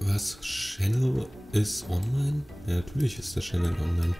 Was? Channel ist online? Ja, natürlich ist der Channel online.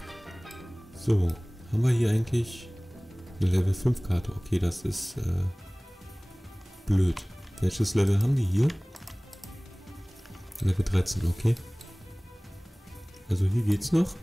So, haben wir hier eigentlich eine Level 5 Karte? Okay, das ist äh, blöd. Welches Level haben die hier? Level 13, okay. Also hier geht's noch.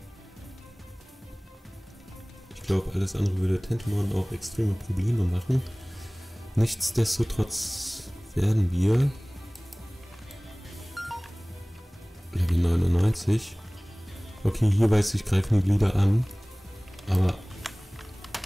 Ich glaube, alles andere würde Tentamon auch extreme Probleme machen. Nichtsdestotrotz werden wir 99. Okay, hier weiß ich, greifen die Glieder an. Aber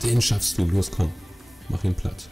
den schaffst du. Los, komm. Mach ihn platt.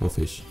Hoffe ich.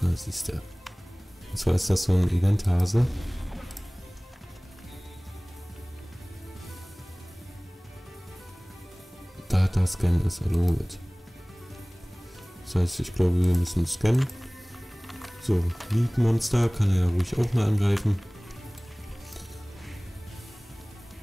Na, siehst du. Und zwar ist das so ein Eventhase. Data Scan ist erlaubt. Das heißt, ich glaube, wir müssen scannen. So, Lead Monster kann er ja ruhig auch mal angreifen.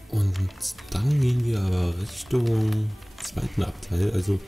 Und dann gehen wir aber Richtung zweiten Abteil. Also,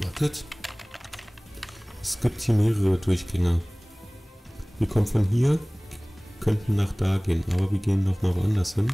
wartet. Es gibt hier mehrere Durchgänge. Wir kommen von hier, könnten nach da gehen, aber wir gehen noch mal woanders hin.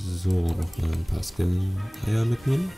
So, noch mal ein paar Scan-Eier mitnehmen.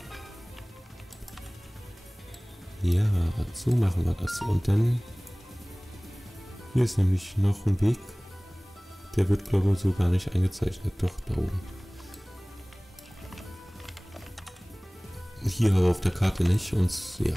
Ja, so machen wir das. Und dann... Hier ist nämlich noch ein Weg. Der wird, glaube ich, so gar nicht eingezeichnet. Doch, da oben. Hier auf der Karte nicht. Und ja.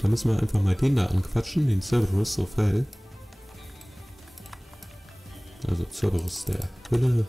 Da müssen wir einfach mal den da anquatschen. Den Cerberus of Hell. Also Cerberus der Hölle.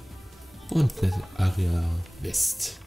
Und der Aria West.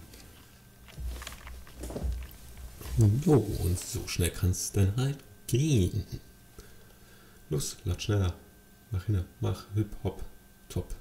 Jo, und so schnell kann es dann halt gehen. Los, lad schneller. Mach hin, mach Hip Hop. Top.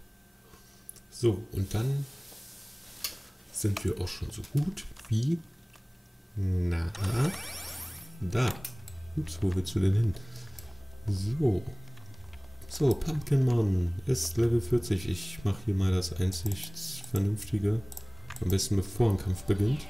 So, und dann sind wir auch schon so gut wie na da. Ups, wo willst du denn hin? So. So, Pumpkinmon ist Level 40. Ich mache hier mal das einzig Vernünftige. Am besten bevor ein Kampf beginnt.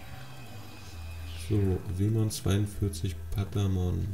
So, Wemon 42, Patamon.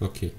Okay.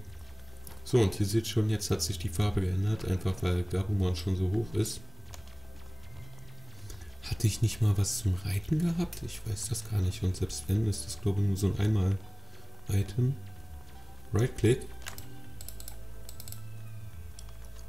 So, und ihr seht schon, jetzt hat sich die Farbe geändert, einfach weil Gabumon schon so hoch ist. Hatte ich nicht mal was zum Reiten gehabt? Ich weiß das gar nicht. Und selbst wenn, ist das glaube ich nur so ein Einmal-Item. Right-Click.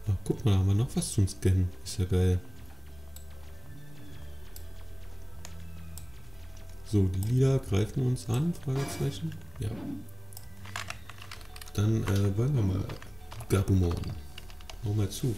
Ach, guck mal, haben wir noch was zum Scannen. Ist ja geil. So, die Lieder greifen uns an, Fragezeichen. Ja. Dann äh, wollen wir mal Gabumon. Hau mal zu.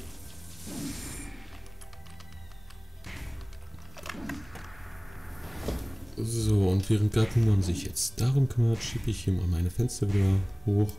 So, und während Gabumon sich jetzt darum kümmert, schiebe ich hier mal meine Fenster wieder hoch.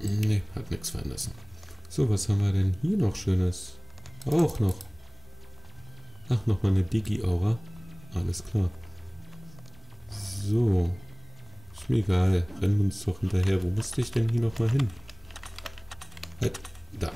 Ne, hat nichts verändert. So, was haben wir denn hier noch Schönes? Auch noch. Ach, nochmal eine Digi-Aura. Alles klar. So. Ist mir egal. Rennen wir uns doch hinterher. Wo musste ich denn hier nochmal hin? Halt. Da.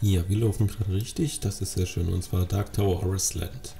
Ja, wir laufen gerade richtig. Das ist sehr schön. Und zwar Dark Tower Westland.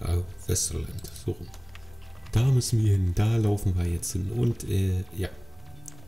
Äh, Westerland. So rum. Da müssen wir hin. Da laufen wir jetzt hin. Und, äh, ja.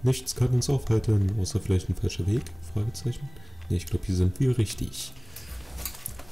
Nichts kann uns aufhalten, außer vielleicht ein falscher Weg? Fragezeichen. Ne, ich glaube, hier sind wir richtig.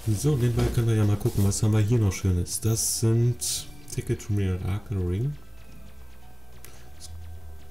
So, nebenbei können wir ja mal gucken, was haben wir hier noch Schönes. Das sind Ticket to Miracle Ring.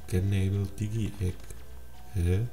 Scanable Digi-Egg. Hä?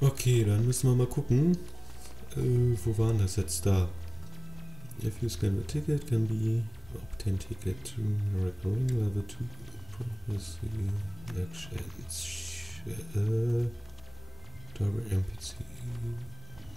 Okay, dann müssen wir mal gucken. Äh, wo waren das jetzt da? If you scan the ticket, can be obtain ticket to Miracle Ring Level 2. Prophecy Elections. Äh, Double NPC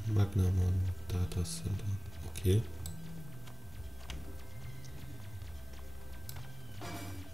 Magnamon Data Center. Okay.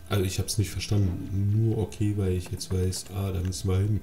Also ich habe es nicht verstanden. Nur okay, weil ich jetzt weiß, ah, da müssen wir hin.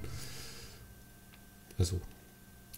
Also,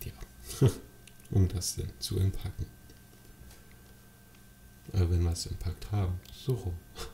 ja. um das denn zu entpacken. Aber wenn wir es entpackt haben. So rum.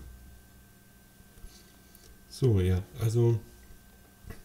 So, ja, also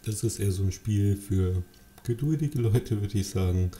das ist eher so ein Spiel für geduldige Leute, würde ich sagen.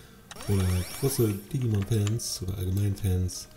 Oder große Digimon-Fans oder allgemein Fans,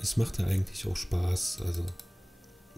es macht ja eigentlich auch Spaß. Also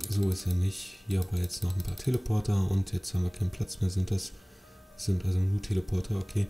so ist ja nicht. Hier haben wir jetzt noch ein paar Teleporter und jetzt haben wir keinen Platz mehr. Sind das sind also nur Teleporter, okay.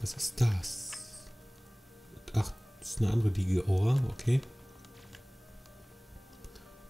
Was ist das? Ach, das ist eine andere Digi-Aura, okay.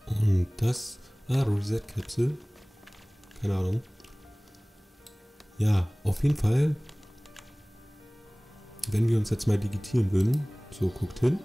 Und das... Ah, Reset-Kapsel. Keine Ahnung. Ja, auf jeden Fall, wenn wir uns jetzt mal digitieren würden, so guckt hin.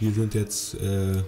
Wir sind jetzt äh,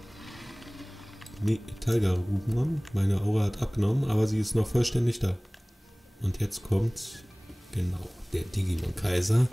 nee, Tiger Rubmann. Meine Aura hat abgenommen, aber sie ist noch vollständig da. Und jetzt kommt genau der Digimon Kaiser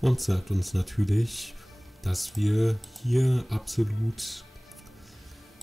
und sagt uns natürlich, dass wir hier absolut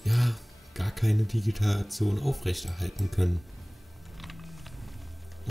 ja gar keine Digitation aufrechterhalten können.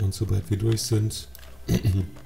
Und sobald wir durch sind,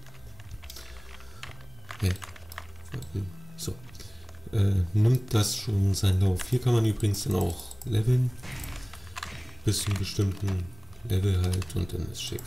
so, äh, nimmt das schon seinen Lauf. Hier kann man übrigens dann auch leveln, bis zu einem bestimmten Level halt und dann ist schick.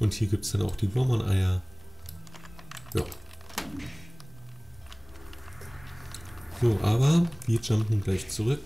Und hier gibt es dann auch die Wormon-Eier. Ja. So, aber wir jumpen gleich zurück.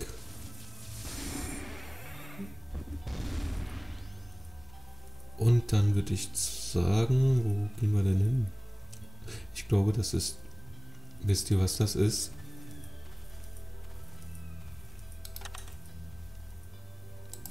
Und dann würde ich sagen, wo gehen wir denn hin? Ich glaube, das ist... Wisst ihr, was das ist?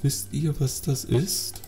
Wisst ihr, was das ist?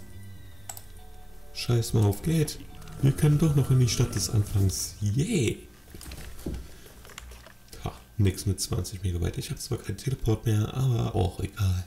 Scheiß mal auf Geld. Wir können doch noch in die Stadt des Anfangs. Yay! Ha, nix mit 20 Megabyte. Ich habe zwar keinen Teleport mehr, aber auch egal.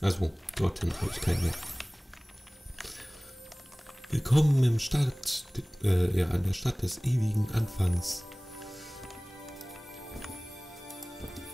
Also, dorthin habe ich keinen mehr. Willkommen im Stadt, äh, ja, an der Stadt des ewigen Anfangs.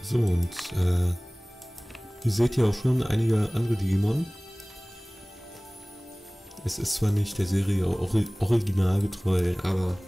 So, und äh, ihr seht hier auch schon einige andere Digimon. Es ist zwar nicht der Serie ori originalgetreu, aber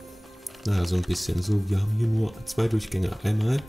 naja, so ein bisschen. So, wir haben hier nur zwei Durchgänge. Einmal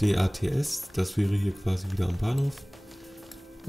DATS, das wäre hier quasi wieder am Bahnhof.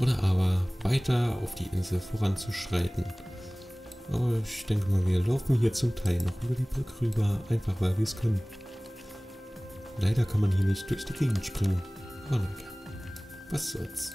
Oder aber weiter auf die Insel voranzuschreiten. Aber ich denke mal, wir laufen hier zum Teil noch über die Brücke rüber, einfach weil wir es können. Leider kann man hier nicht durch die Gegend springen. Aber danke. Was soll's.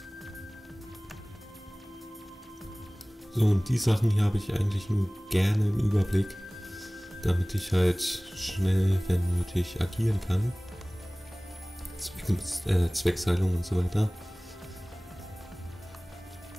So, und die Sachen hier habe ich eigentlich nur gerne im Überblick, damit ich halt schnell, wenn nötig, agieren kann. Zweck, äh, Zwecksheilung und so weiter.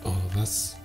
Oh, was?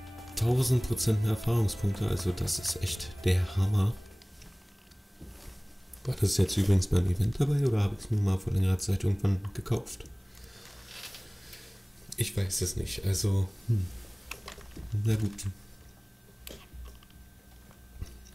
1000% mehr Erfahrungspunkte, also das ist echt der Hammer. War das jetzt übrigens beim Event dabei oder habe ich es nur mal vor längerer Zeit irgendwann gekauft? Ich weiß es nicht, also... Hm. Na gut.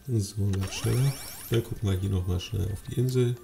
So, noch schneller. Dann gucken wir hier nochmal schnell auf die Insel.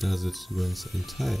Da sitzt übrigens ein Teil.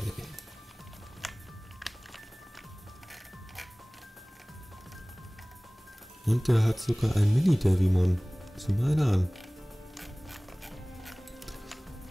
Und der hat sogar ein Mini-Devimon. Sieh mal an.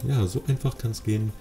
Ja, so einfach kann es gehen.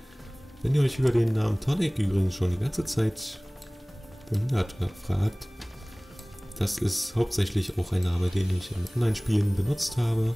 Wenn ihr euch über den Namen Tonic übrigens schon die ganze Zeit wundert oder fragt, das ist hauptsächlich auch ein Name, den ich in Online-Spielen benutzt habe.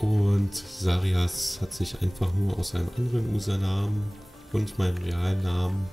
Und Sarias hat sich einfach nur aus einem anderen Usernamen und meinem realen Namen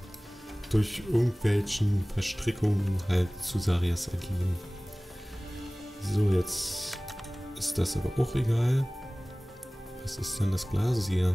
durch irgendwelchen Verstrickungen halt zu Sarias ergeben. So, jetzt ist das aber auch egal. Was ist denn das Glas hier?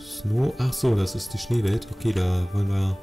Snow? Ach so, das ist die Schneewelt. Okay, da wollen wir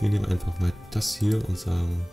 wir nehmen einfach mal das hier und sagen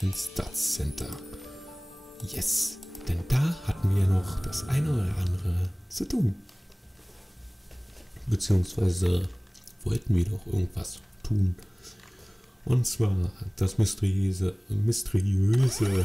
ins Center. Yes, denn da hatten wir noch das eine oder andere zu tun. Beziehungsweise wollten wir doch irgendwas tun. Und zwar das mysteriöse, mysteriöse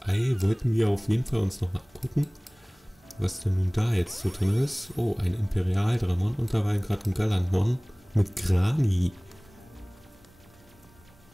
Ei wollten wir auf jeden Fall uns noch mal gucken, was denn nun da jetzt so drin ist. Oh, ein Imperialdramon und da war gerade ein Galanmon mit Grani.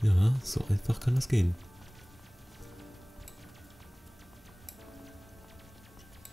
Ja, so einfach kann das gehen.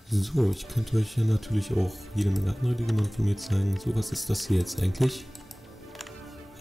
So, ich könnte euch ja natürlich auch jede Menge andere Digimon von mir zeigen. So, was ist das hier jetzt eigentlich?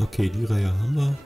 Okay, die Reihe haben wir.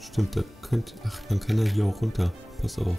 stimmt, da könnt... Ach, man kann ja hier auch runter. Pass auf.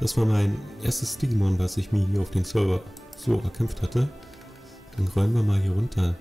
Das war mein erstes Digimon, was ich mir hier auf den Server so erkämpft hatte. Dann räumen wir mal hier runter.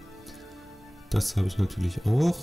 Das habe ich natürlich auch.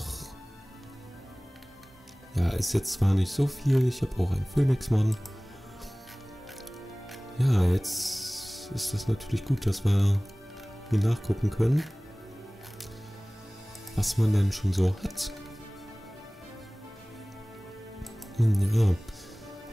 Ja, ist jetzt zwar nicht so viel. Ich habe auch einen Phoenixmon. Ja, jetzt ist das natürlich gut, dass wir hier nachgucken können, was man denn schon so hat. Hm, ja,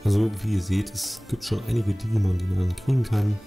also wie ihr seht, es gibt schon einige Digimon, die man kriegen kann.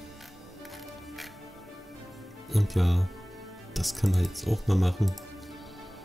Und ja, das kann er jetzt auch mal machen.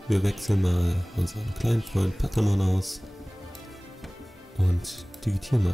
Wir wechseln mal unseren kleinen Freund Patamon aus und digitieren mal.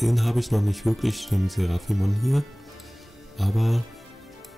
Den habe ich noch nicht wirklich, den Seraphimon hier. Aber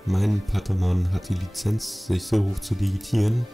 mein Patamon hat die Lizenz, sich so hoch zu digitieren.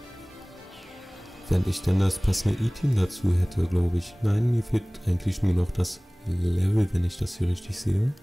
Wenn ich denn das passende E-Team dazu hätte, glaube ich. Nein, mir fehlt eigentlich nur noch das Level, wenn ich das hier richtig sehe.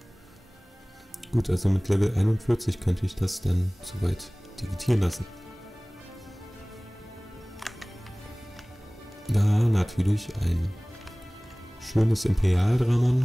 Gut, also mit Level 41 könnte ich das dann soweit digitieren lassen. Da natürlich ein schönes Imperialdramon.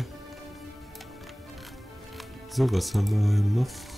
So, was haben wir noch?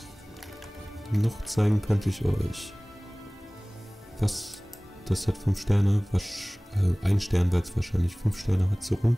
Noch zeigen könnte ich euch. Was? Das hat 5 Sterne. Was, äh, ein Stern, weil es wahrscheinlich 5 Sterne hat, so rum.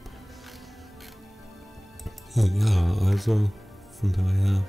Ja, also von daher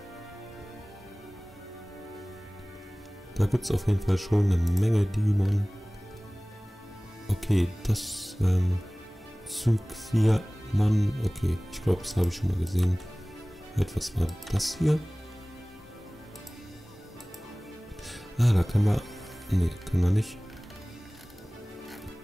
Da gibt es auf jeden Fall schon eine Menge Digimon. Okay, das ähm, Zugvier-Mann. Okay, ich glaube, das habe ich schon mal gesehen. Etwas war das hier? Ah, da können wir... Ne, können wir nicht.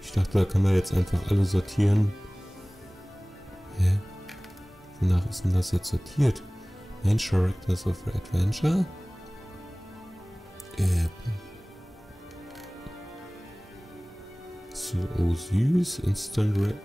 Ich dachte, da können wir jetzt einfach alle sortieren. Hä? Wonach ist denn das jetzt sortiert? Main Characters of Adventure? Äh, so oh, süß. Instant Red.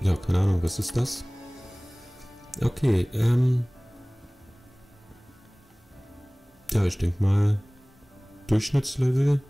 Ja, keine Ahnung, was ist das? Okay, ähm. Ja, ich denke mal Durchschnittslevel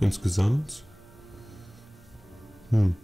insgesamt. Hm.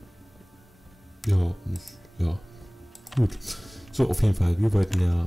Ja, ja. Gut. So, auf jeden Fall. Wir wollten ja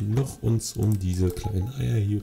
noch uns um diese kleinen Eier hier...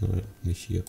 Nein, nicht hier.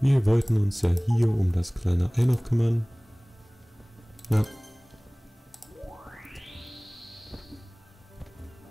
Wir wollten uns ja hier um das kleine Ei noch kümmern. Ja.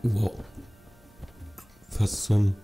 Wow. Fast zum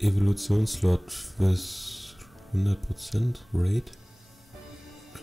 Evolutionslot bis 100% Rate.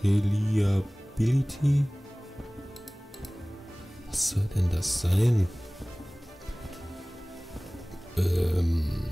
Reliability. Was soll denn das sein? Ähm,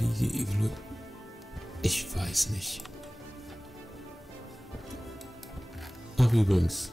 die Evolu Ich weiß nicht. Ach übrigens,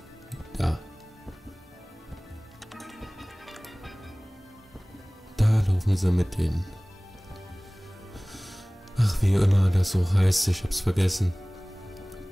da. Laufen sie mit den... Ach, wie immer das so heißt, ich hab's vergessen.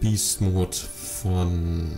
Beast Mode von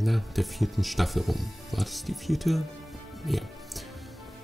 na, der vierten Staffel rum. War das die vierte? Ja.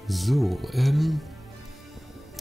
So, ähm,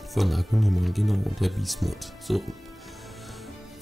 von Agonimon, genau, und der Beastmode. So.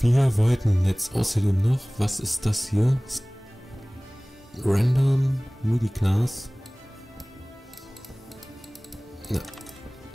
Wir wollten jetzt außerdem noch, was ist das hier? Random MIDI Class.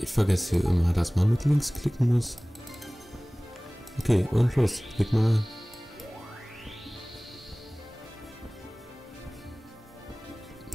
Ich vergesse hier immer, dass man mit links klicken muss. Okay, und los. Klick mal.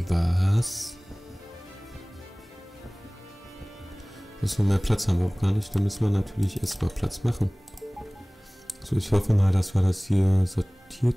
Was? So mehr Platz haben wir auch gar nicht. Da müssen wir natürlich erstmal Platz machen. So, ich hoffe mal, dass wir das hier sortiert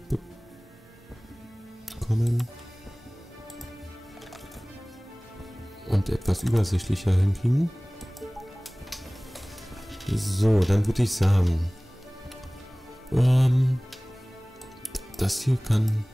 bekommen. Und etwas übersichtlicher hinkriegen. So, dann würde ich sagen, ähm, das hier kann,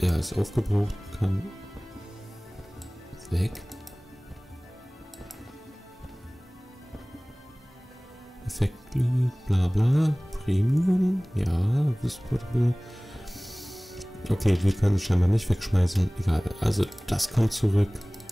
ja, ist aufgebraucht, kann weg. Effektly, bla bla, Premium, ja, Whisperable. Okay, wir können es scheinbar nicht wegschmeißen. Egal, also das kommt zurück.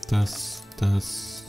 Das, das,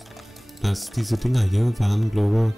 das, diese Dinger hier waren, glaube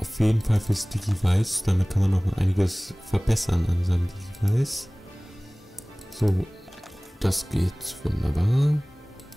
auf jeden Fall fürs Digi-Weiß. Damit kann man noch einiges verbessern an seinem Digi-Weiß. So, das geht wunderbar.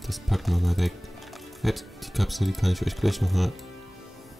Das packen wir mal weg. Die Kapsel, die kann ich euch gleich noch mal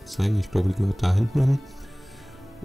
zeigen. Ich glaube, die gehört da hinten hin.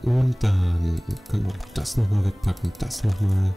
Und dann können wir auch das nochmal wegpacken. Das nochmal.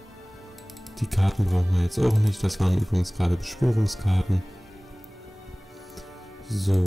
Die Karten brauchen wir jetzt auch nicht. Das waren übrigens gerade Beschwörungskarten. So,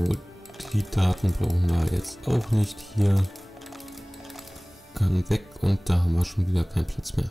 die Daten brauchen wir jetzt auch nicht hier. Kann weg und da haben wir schon wieder keinen Platz mehr.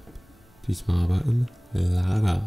Diesmal aber im Lager.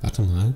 Warte mal.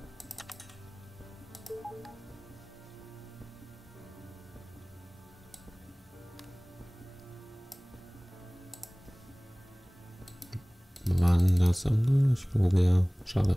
Wann das andere? Ich glaube ja. Schade.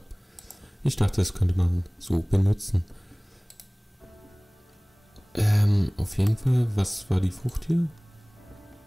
Ich dachte, das könnte man so benutzen. Ähm, auf jeden Fall, was war die Frucht hier?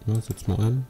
Ja, setz mal ein.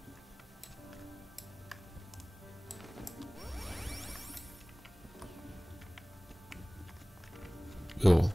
Ja.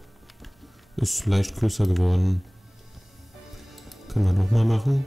Ist leicht größer geworden. Können wir nochmal machen.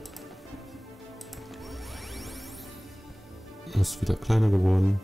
Ist wieder kleiner geworden.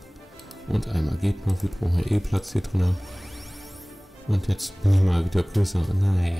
Und einmal geht noch. Wir brauchen eh Platz hier drin. Und jetzt mal wieder größer. Naja.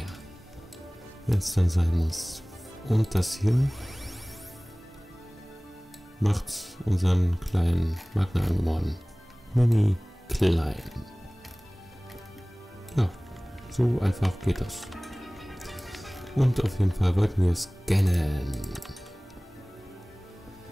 Wenn es dann sein muss. Und das hier macht unseren kleinen Magna geworden. Mini klein. Ja, so einfach geht das. Und auf jeden Fall wollten wir scannen.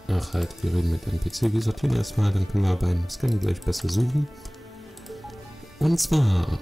Ach halt, wir reden mit NPC. Wir sortieren erstmal, dann können wir beim Scannen gleich besser suchen. Und zwar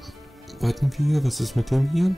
wollten wir, was ist mit dem hier?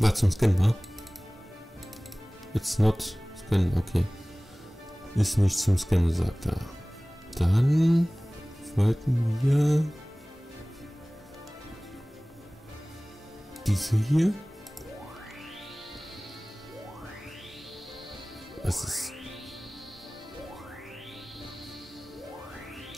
War zum Scannen, war? It's not scannen, okay. Ist nicht zum Scannen, sagt er. Dann wollten wir diese hier. Was ist...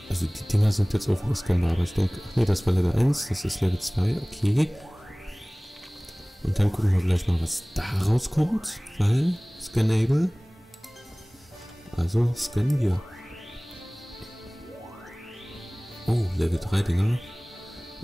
Also die Dinger sind jetzt auch scannbar, aber ich denke... Ach nee, das war Level 1, das ist Level 2, okay. Dann gucken wir gleich mal, was da rauskommt, weil Scannable. Also scannen wir. Oh, Level 3 Dinger.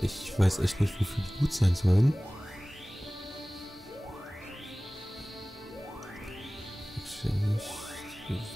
Ich weiß echt nicht, wofür die gut sein sollen.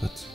Was?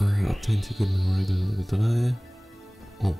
Äh, Authentic Level 3. Oh.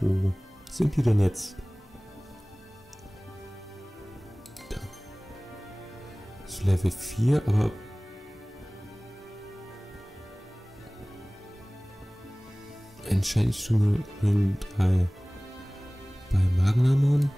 Wo sind die denn jetzt? Level 4, aber... Entscheidest du Ring 3 bei Magnamon?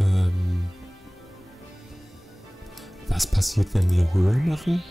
Ähm, was passiert, wenn wir höher machen?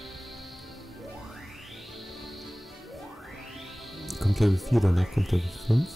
Kommt Level 4, danach kommt Level 5.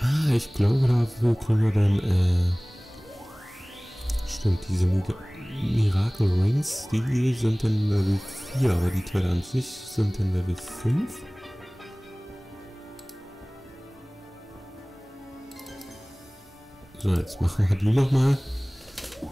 Ah, ich glaube, dafür kriegen wir dann äh, Stimmt, diese Miracle Rings, die sind in Level 4, aber die Teile an sich sind in Level 5. So, jetzt machen wir die nochmal.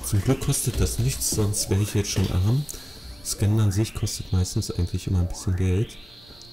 Zum Glück kostet das nichts, sonst wäre ich jetzt schon arm. Scannen an sich kostet meistens eigentlich immer ein bisschen Geld.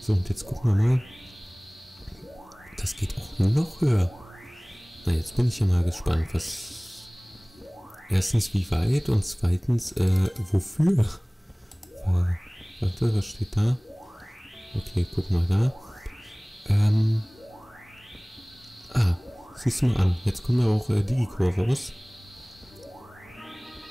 So, und jetzt gucken wir mal. Das geht auch noch höher. Na, jetzt bin ich ja mal gespannt, was Erstens, wie weit und zweitens, äh, wofür? Äh, warte, was steht da? Okay, guck mal da. Ähm. Ah, siehst du mal an. Jetzt kommen wir auch äh, Digicore raus.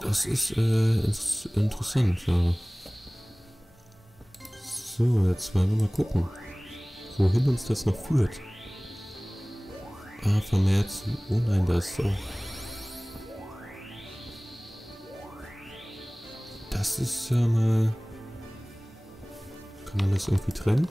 Das ist äh, ist interessant, ja. So, jetzt wollen wir mal gucken, wohin uns das noch führt. Ah, vermehrt zu... Oh nein, das ist so... Das ist ja mal... Kann man das irgendwie trennen?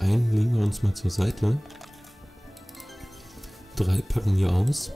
Einen legen wir uns mal zur Seite. Drei packen wir aus.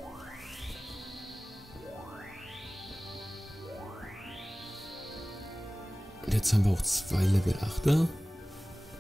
Und jetzt haben wir auch zwei Level 8er.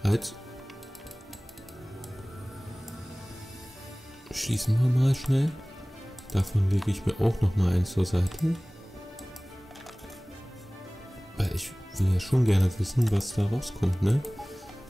Halt, schließen wir mal schnell. Davon lege ich mir auch noch mal eins zur Seite. Weil ich will ja schon gerne wissen, was da rauskommt, ne?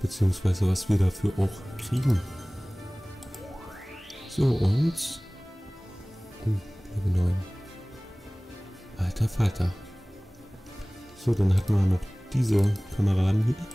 Beziehungsweise was wir dafür auch kriegen. So, und... Oh, Level 9. Alter Falter. So, dann hatten wir noch diese Kameraden hier.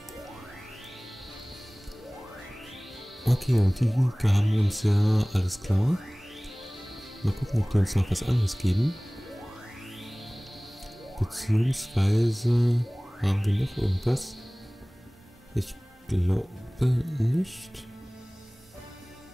Okay, und die gaben uns ja alles klar. Mal gucken, ob die uns noch was anderes geben. Beziehungsweise haben wir noch irgendwas? Ich glaube nicht.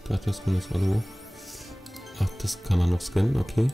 Da das ist Hallo. Ach, das kann man noch scannen, okay.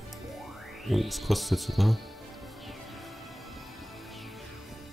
Oh, es kostet sogar.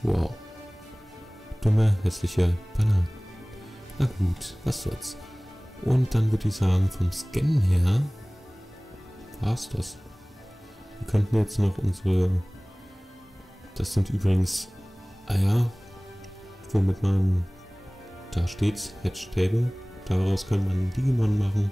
Wow. Dumme, hässliche Banner. Na gut, was soll's. Und dann würde ich sagen, vom Scannen her war's das. Wir könnten jetzt noch unsere... Das sind übrigens Eier, womit man... Da steht's, Hedge Table. Daraus kann man Digimon machen.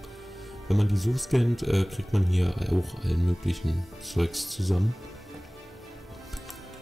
Wenn man die so scannt, äh, kriegt man hier auch allen möglichen Zeugs zusammen.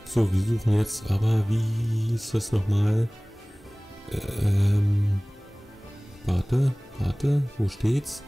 So, wir suchen jetzt aber, wie ist das nochmal? Ähm, warte, warte, wo steht's?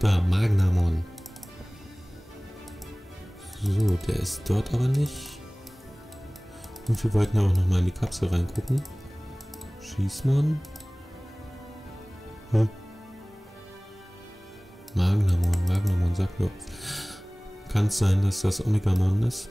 Da, Magnamon. So, der ist dort aber nicht. Und wir wollten auch nochmal in die Kapsel reingucken. Schießmann. Hm. Magnamon, Magnamon, sag mir. Kann es sein, dass das Omegamon ist?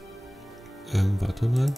Ähm, warte mal.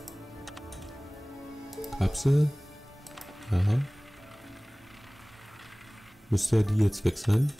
Kapsel. Ja. Müsste ja die jetzt weg sein.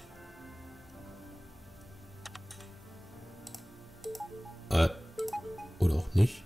Äh, oder auch nicht.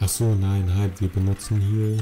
Ach so, nein, halt, wir benutzen hier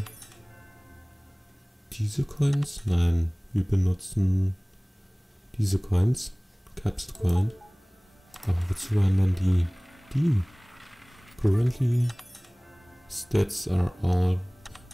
diese Coins. Nein, wir benutzen diese Coins. Capsule Coin. Aber wozu waren dann die? Die. Currently Stats are all...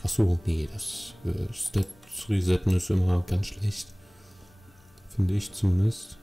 Achso, nee, das äh, Stats resetten ist immer ganz schlecht. Finde ich zumindest.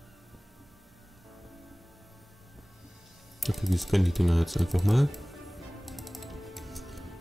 Okay, wir scannen die Dinger jetzt einfach mal.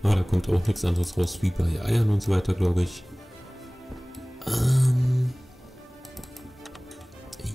Ah, da kommt auch nichts anderes raus wie bei Eiern und so weiter, glaube ich. Ähm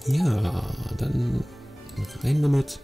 ja, dann rein damit.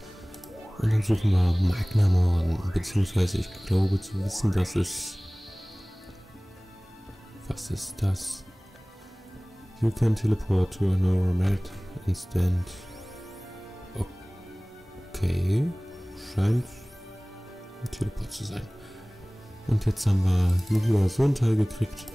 Und dann suchen wir Magnamon. Beziehungsweise ich glaube zu wissen, dass es... Was ist das? You can teleport to a normal instant. Okay. Scheint ein Teleport zu sein. Und jetzt haben wir wieder so ein Teil gekriegt.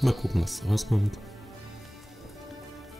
Mal gucken, was rauskommt.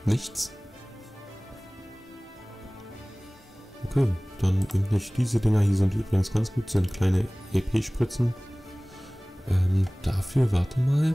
Nichts. Okay, dann nicht. Diese Dinger hier sind übrigens ganz gut, sind kleine EP-Spritzen. Ähm, dafür, warte mal.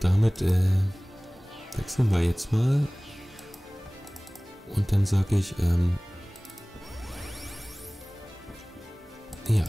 Damit äh, wechseln wir jetzt mal. Und dann sage ich, ähm, ja.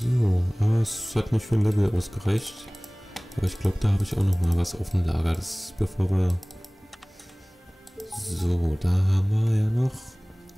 So, aber es hat nicht für ein Level ausgereicht. Aber ich glaube, da habe ich auch noch mal was auf dem Lager. Das ist bevor wir so, da haben wir ja noch.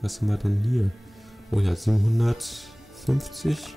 Was haben wir denn hier? Oh ja, 750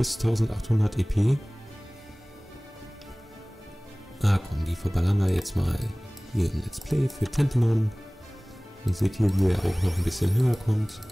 bis 1800 EP. Ah komm, die verballern wir jetzt mal hier im Let's Play für Tentemon. Und seht hier, wie er auch noch ein bisschen höher kommt.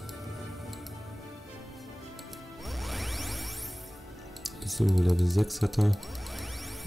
So, Level 6 hat er.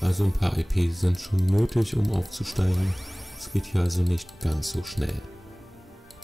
Also ein paar EP sind schon nötig, um aufzusteigen. Es geht hier also nicht ganz so schnell.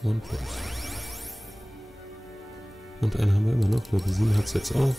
Und los. Und einen haben wir immer noch. Level 7 hat es jetzt auch.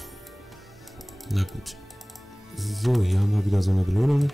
Na gut. So, hier haben wir wieder so eine Belohnung.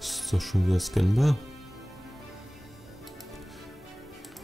Ist doch schon wieder scannbar.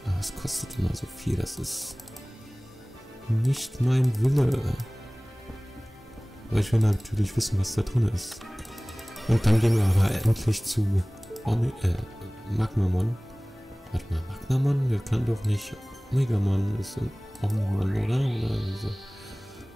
Aber es kostet immer so viel. Das ist nicht mein Wille. Aber ich will natürlich wissen, was da drin ist. Und dann gehen wir aber endlich zu Omi äh, Magmamon. Warte mal, Magmamon? Der kann doch nicht Megamon ist ein Omnimon, oder? Oder so.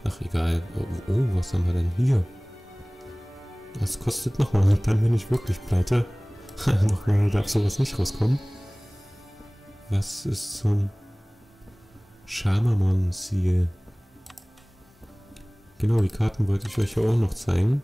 Ach, egal. Oh, oh, was haben wir denn hier? Das kostet nochmal, dann bin ich wirklich pleite. nochmal darf sowas nicht rauskommen. Was ist zum Schamamon-Ziel? Genau, die Karten wollte ich euch ja auch noch zeigen.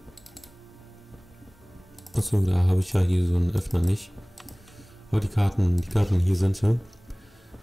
Achso, da habe ich ja hier so einen Öffner nicht. Aber die Karten, die Karten hier sind sie.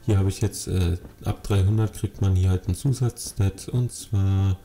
Hier habe ich jetzt, äh, ab 300 kriegt man hier halt einen Zusatz-Stat und zwar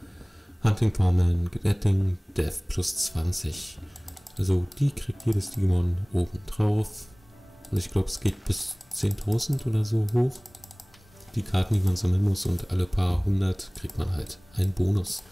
Hunting Foreman, Getting Death plus 20. Also die kriegt jedes Digimon oben drauf. Und ich glaube, es geht bis 10.000 oder so hoch. Die Karten, die man sammeln muss und alle paar hundert kriegt man halt einen Bonus.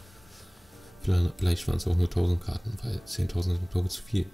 Vielleicht waren es auch nur 1000 Karten, weil 10.000 sind glaube ich zu viel.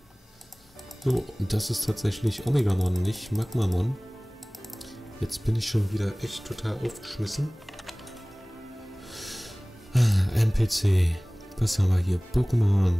So, und das ist tatsächlich Omegamon, nicht Magmamon. Jetzt bin ich schon wieder echt total aufgeschmissen. Ah, NPC. Was haben wir hier? Pokémon.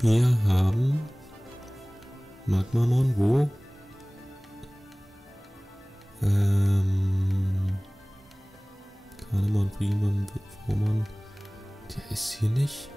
Wir haben Magmamon, wo? Ähm, Kahnemann, Friemann, Vormann. Der ist hier nicht.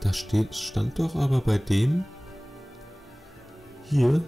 Da steht, stand doch aber bei dem hier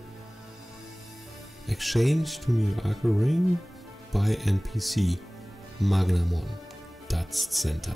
Exchange to Miracle Ring by NPC Magnamon Dats Center.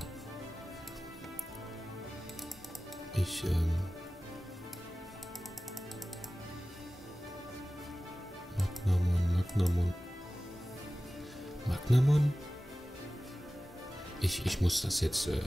Ich ähm, Magnamon, Magnamon. Magnamon? Ich, ich muss das jetzt, äh,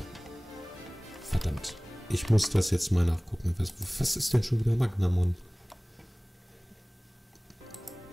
verdammt. Ich muss das jetzt mal nachgucken. Was, was ist denn schon wieder Magnamon?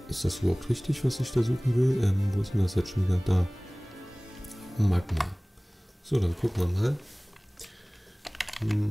Ist das überhaupt richtig, was ich da suchen will? Ähm, wo ist denn das jetzt schon wieder? Da. Magma. So, dann gucken wir mal.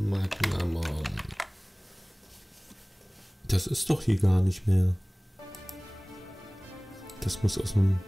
Magnamon. Das ist doch hier gar nicht mehr. Das muss aus einem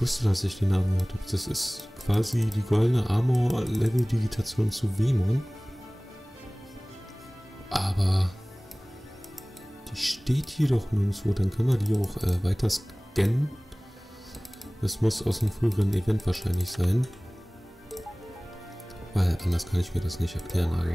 wusste, dass ich den Namen gehört habe. Das ist quasi die goldene Armor-Level-Digitation zu Wemon. Aber die steht hier doch nirgendwo. Dann können wir die auch äh, weiter scannen. Das muss aus einem früheren Event wahrscheinlich sein. Weil anders kann ich mir das nicht erklären. Also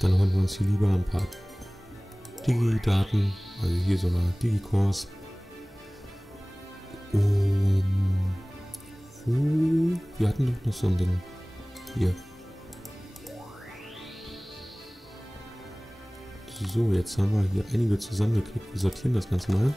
dann holen wir uns hier lieber ein paar Digi-Daten. Also hier so eine Digi-Cores. Wo? Wir hatten doch noch so ein Ding. Hier. So, jetzt haben wir hier einige zusammengekriegt. Wir sortieren das Ganze mal.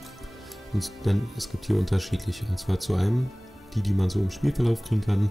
Und dann, es gibt hier unterschiedliche. Und zwar zu einem, die, die man so im Spielverlauf kriegen kann.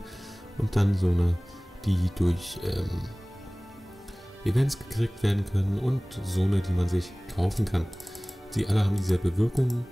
Und dann so eine, die durch ähm, Events gekriegt werden können. Und so eine, die man sich kaufen kann. Sie alle haben dieselbe Wirkung.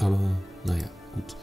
Aber naja, gut.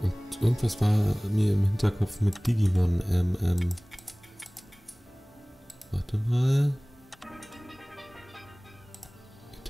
Und irgendwas war mir im Hinterkopf mit Digimon. Ähm, ähm. Warte mal.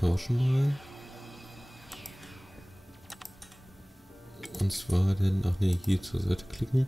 Wir tauschen mal. Und zwar denn, ach nee, hier zur Seite klicken.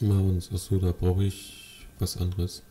Mal uns, achso, da brauche ich was anderes.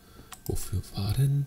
Wofür war denn?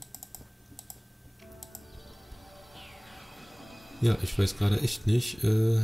Ja, ich weiß gerade echt nicht. Äh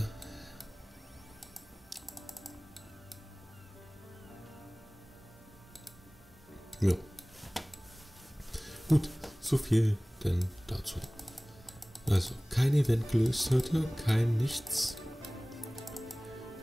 ja. Gut, so viel denn dazu. Also, kein Event gelöst heute, kein nichts.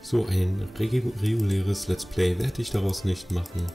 So ein reguläres Let's Play werde ich daraus nicht machen.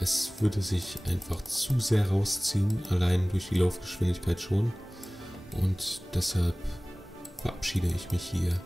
Es würde sich einfach zu sehr rausziehen, allein durch die Laufgeschwindigkeit schon. Und deshalb verabschiede ich mich hier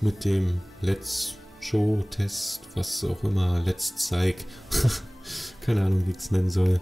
mit dem Let's Show Test, was auch immer, Let's Zeig, keine Ahnung, wie ich es nennen soll.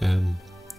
Ähm,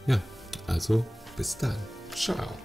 ja, also bis dann. Ciao.